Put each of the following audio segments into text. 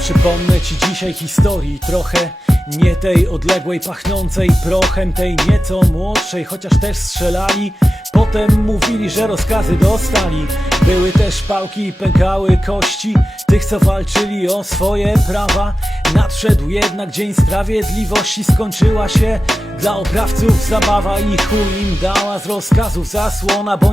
Przypomnę ci dzisiaj historii trochę Nie tej odległej, pachnącej prochem Tej nieco młodszej, chociaż też strzelali Potem mówili, że rozkazy dostali. Były też pałki i pękały kości. Tych, co walczyli o swoje prawa. Nadszedł jednak dzień sprawiedliwości. Skończyła się dla oprawców zabawa I chuj im dała z rozkazów zasłona Bo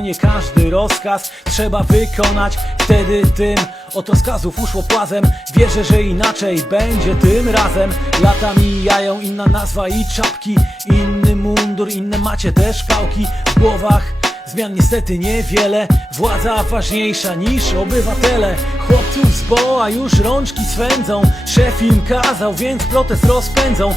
nie każdy rozkaz trzeba wykonać. Wtedy tym od rozkazów uszło płazem. Wierzę, że inaczej będzie tym razem. Lata mijają, inna nazwa i czapki. Inny mundur, inne macie też pałki. W głowach Zmian niestety niewiele, władza ważniejsza niż obywatele. Chłopców z boa już rączki swędzą. Szef im kazał, więc protest rozpędzą.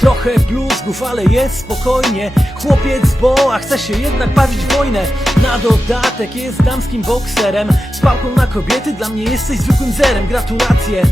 Trochę bluzgów, ale jest spokojnie. Chłopiec z boa chce się jednak bawić wojnę. Na dodatek jest damskim bokserem. Z pałką na kobiety, dla mnie jesteś zwykłym zerem. Gratulacje!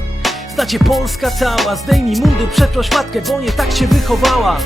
Znacie Polska cała, zdejmij mundur, przeproś matkę, bo nie tak się wychowała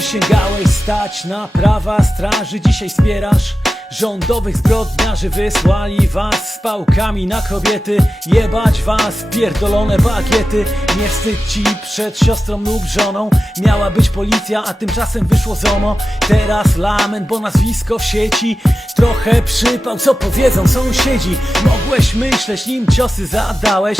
Przysięgałeś stać na prawa straży, dzisiaj wspierasz Rządowych zbrodniarzy wysłali was z pałkami na kobiety. Jebać was, pierdolone bagiety. Nie wstydź ci przed siostrą lub żoną. Miała być policja, a tymczasem wyszło ZOMO. Teraz lament, bo nazwisko w sieci. Trochę przypał, co powiedzą sąsiedzi. Mogłeś myśleć, nim ciosy zadałeś.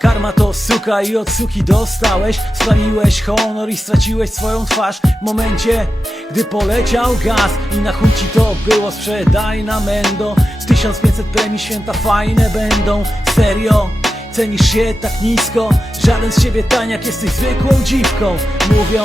Karma to suka i od suki dostałeś. Splamiłeś honor i straciłeś swoją twarz. W momencie, gdy poleciał gaz I na chuj ci to było, sprzedaj mendo 1500 premii, święta fajne będą Serio? Cenisz się tak nisko? Żaden z ciebie taniak, jesteś zwykłą dziwką Mówią,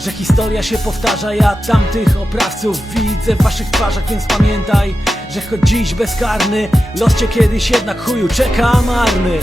że historia się powtarza Ja tamtych oprawców widzę w waszych twarzach Więc pamiętaj, że choć dziś bezkarny Los cię kiedyś jednak chuju czeka marny